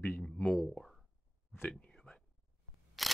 be more than human.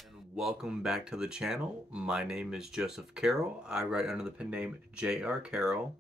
And welcome back to the channel. My name is Joseph Carrel. I write under the pen name J.R. Carrel.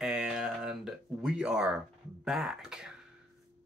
And we are back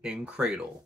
in Cradle.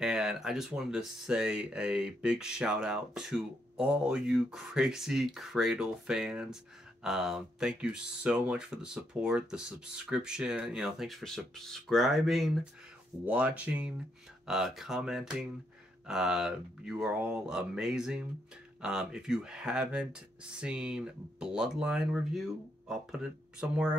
And I just wanted to say a big shout out to all you crazy Cradle fans. Um, thank you so much for the support, the subscription. You know, thanks for subscribing, watching, uh, commenting. Uh, you are all amazing. Um, if you haven't seen Bloodline Review, I'll put it somewhere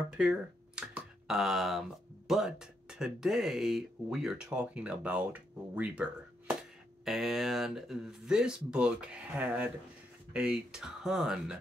up here. Um, but today we are talking about Reaper. And this book had a ton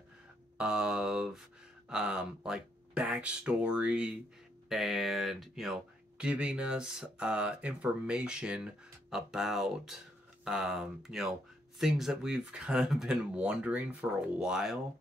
of um, like backstory and, you know, giving us uh, information about, um, you know, things that we've kind of been wondering for a while.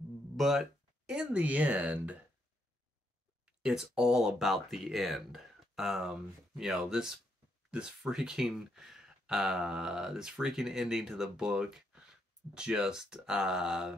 But in the end, it's all about the end. Um, you know, this this freaking uh this freaking ending to the book just uh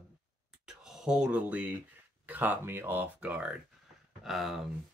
totally caught me off guard. Um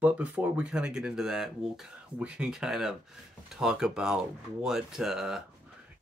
but before we kind of get into that, we'll we can kind of talk about what uh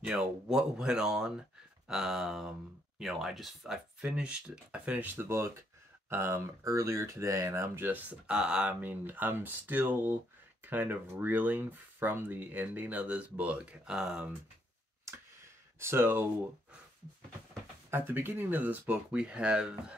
you know what went on. Um you know, I just I finished I finished the book um, earlier today, and I'm just, I, I mean, I'm still kind of reeling from the ending of this book. Um, so, at the beginning of this book, we have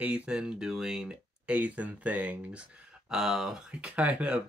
Eithan doing Eithan things, uh, kind of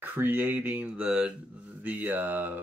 creating the the uh,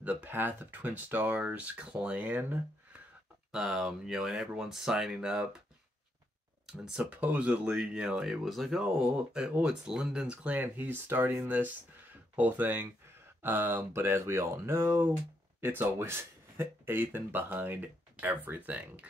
the Path of Twin Stars clan. Um, you know, and everyone's signing up and supposedly, you know, it was like, oh, oh, it's Lindon's clan. He's starting this whole thing. Um, but as we all know, it's always Eithan behind everything.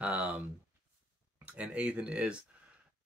Um, and Eithan is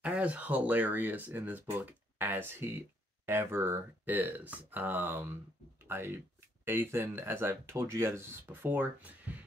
as hilarious in this book as he ever is. Um, I Eithan, as I've told you guys before,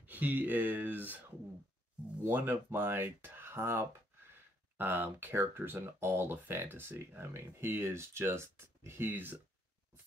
he is one of my top um, characters in all of fantasy. I mean, he is just, he's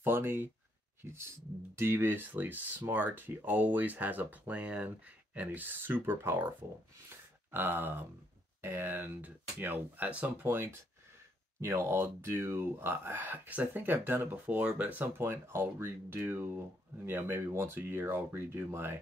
funny, he's deviously smart, he always has a plan, and he's super powerful. Um, and, you know, at some point, you know, I'll do, because uh, I think I've done it before, but at some point I'll redo, you know, maybe once a year I'll redo my,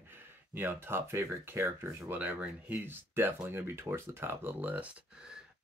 you know, top favorite characters or whatever, and he's definitely going to be towards the top of the list.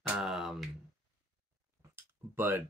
Um, but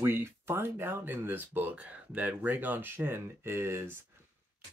we find out in this book that Reigan Shen is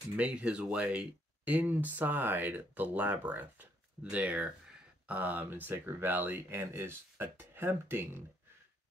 made his way inside the labyrinth there um, in Sacred Valley and is attempting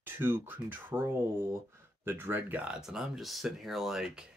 to control the dread gods. And I'm just sitting here like,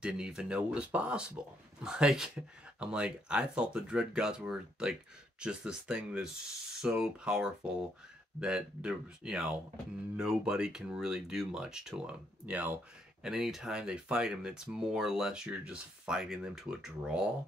didn't even know it was possible. Like, I'm like, I thought the dread gods were like just this thing that's so powerful that there's you know nobody can really do much to them, you know and anytime they fight him it's more or less you're just fighting them to a draw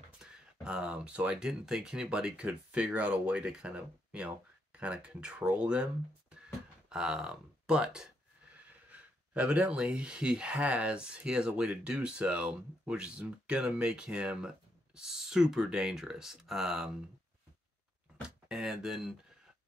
um, so i didn't think anybody could figure out a way to kind of you know kind of control them. Um, but evidently he has he has a way to do so which is gonna make him super dangerous. Um, and then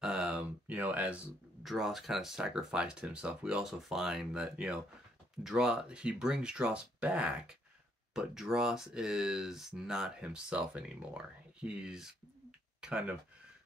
um, you know as Dross kind of sacrificed himself, we also find that you know Dross he brings Dross back, but Dross is not himself anymore. He's kind of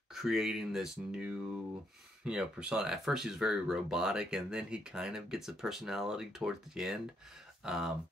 creating this new you know persona. At first he's very robotic, and then he kind of gets a personality towards the end. Um,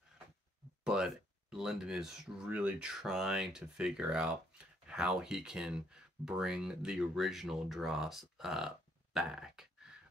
but Lindon is really trying to figure out how he can bring the original Dross uh, back.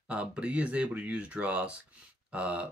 Uh, but he is able to use Dross, uh,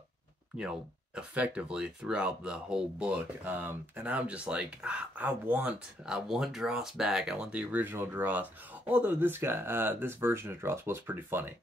you know, effectively throughout the whole book. Um, and I'm just like, I want, I want Dross back. I want the original Dross. Although this guy, uh, this version of Dross was pretty funny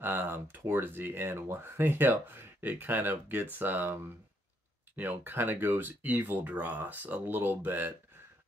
um, towards the end. you know, it kind of gets um you know kind of goes evil dross a little bit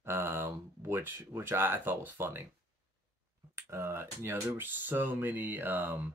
um which which I, I thought was funny uh you know there were so many um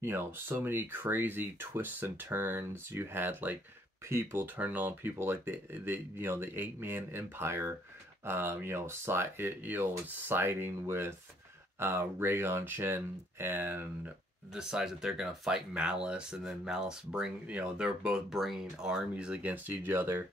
you know so many crazy twists and turns you had like people turning on people like the the you know the eight man empire um you know side you know siding with uh Reigan Shen and decides that they're gonna fight Malice, and then Malice bring you know they're both bringing armies against each other.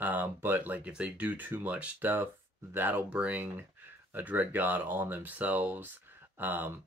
Um, but like if they do too much stuff, that'll bring a dread god on themselves. Um,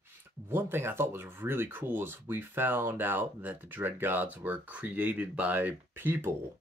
one thing I thought was really cool is we found out that the dread gods were created by people.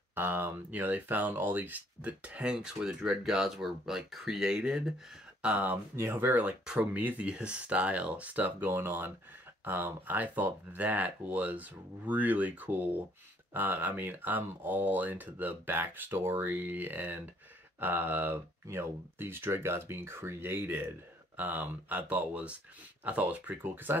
Um, you know, they found all these the tanks where the dread gods were like created. Um, you know, very like Prometheus style stuff going on. Um, I thought that was really cool. Uh, I mean, I'm all into the backstory and uh, you know these dread gods being created. Um, I thought was I thought was pretty cool because I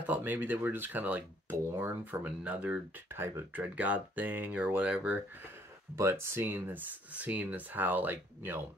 thought maybe they were just kind of like born from another type of dread god thing or whatever. But seeing this, seeing this how like you know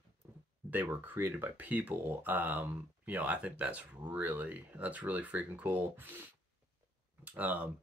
they were created by people, um, you know, I think that's really that's really freaking cool. Um,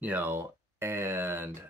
you know, and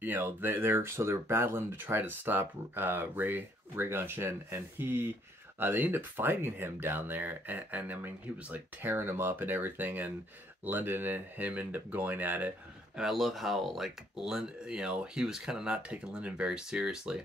you know they, they're so they're battling to try to stop uh, Ray Reigan Shen, and he uh, they end up fighting him down there, and, and, I mean he was like tearing him up and everything, and Lindon and him end up going at it, and I love how like Lind, you know, he was kind of not taking Lindon very seriously,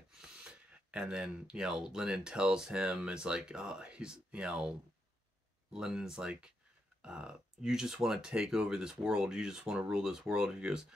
and then you know Lindon tells him is like, oh, he's you know, Lindon's like, uh, you just want to take over this world. You just want to rule this world. He goes,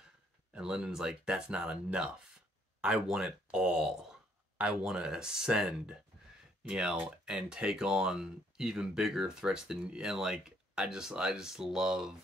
and Lindon's like, that's not enough. I want it all. I want to ascend, you know, and take on even bigger threats than, and like, I just, I just love,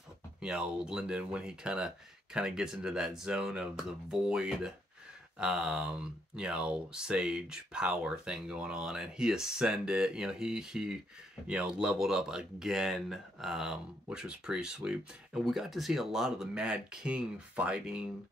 you know, Lindon when he kind of, kind of gets into that zone of the void um, you know, sage power thing going on, and he ascended. You know, he he, you know, leveled up again, um, which was pretty sweet. And we got to see a lot of the Mad King fighting,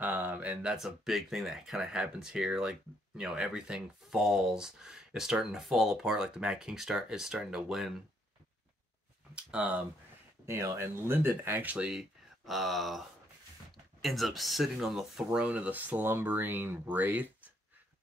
um, and that's a big thing that kind of happens here. Like, you know, everything falls, is starting to fall apart. Like the Mad King start is starting to win. Um, you know, and Lindon actually, uh ends up sitting on the throne of the slumbering Wraith,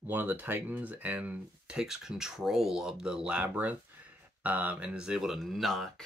one of the Titans, and takes control of the labyrinth um, and is able to knock,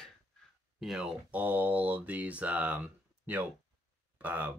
you know, all of these, um, you know, uh,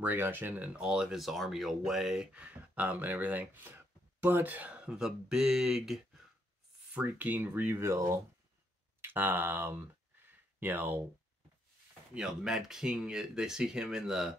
Reigan Shen and all of his army away um, and everything. But the big freaking reveal, um, you know, you know, the Mad King, they see him in the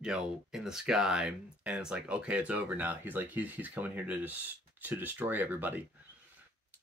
you know, in the sky, and it's like, okay, it's over now. He's like, he's he's coming here to just to destroy everybody,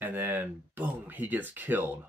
and then boom, he gets killed.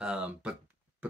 Um, but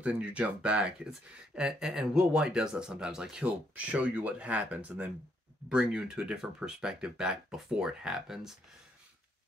then you jump back. It's and, and Will Wight does that sometimes. Like he'll show you what happens and then bring you into a different perspective back before it happens,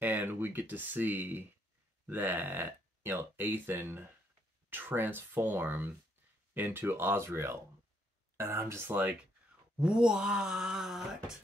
and we get to see that you know Eithan transform into Azrael and I'm just like, what?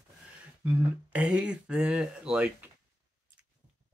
Eithan, like,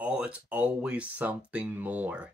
oh, it's always something more.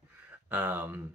Um,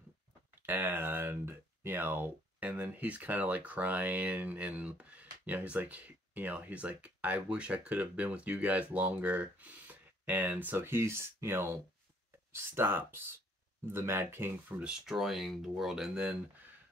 and, you know, and then he's kind of like crying and, you know, he's like, you know, he's like, I wish I could have been with you guys longer. And so he's, you know, stops the Mad King from destroying the world. And then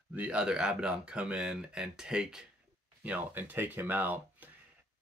the other Abidan come in and take, you know, and take him out,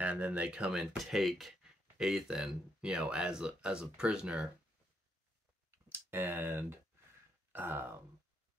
and then they come and take Eithan, you know, as a as a prisoner, and, um,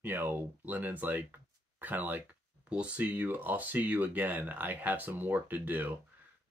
you know, Lindon's like, kind of like, we'll see you, I'll see you again. I have some work to do,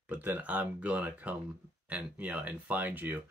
but then I'm gonna come and you know and find you,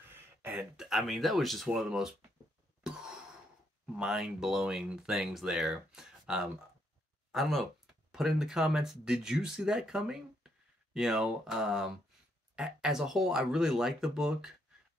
and I mean that was just one of the most mind blowing things there um, I don't know. Put in the comments. Did you see that coming? You know, um, as a whole, I really like the book,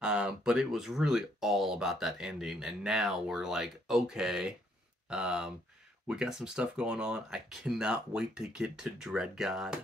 um, but it was really all about that ending. And now we're like, okay, um, we got some stuff going on. I cannot wait to get to Dread God.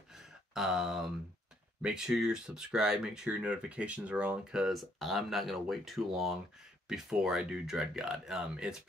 Um, make sure you're subscribed. Make sure your notifications are on because I'm not gonna wait too long before I do Dread God. Um, it's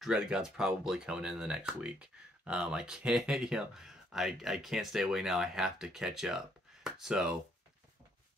Dread God's probably coming in the next week. Um, I can't, you know, I I can't stay away now. I have to catch up. So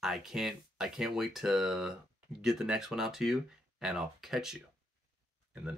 I can't I can't wait to get the next one out to you, and I'll catch you in the